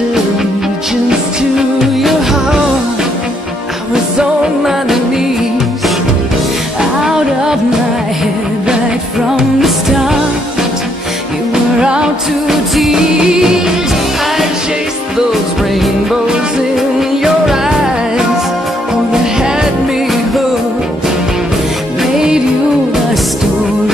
allegiance to your heart. I was on my knees Out of my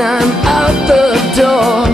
I'm out the door.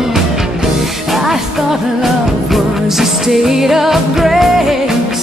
I thought love was a state of grace.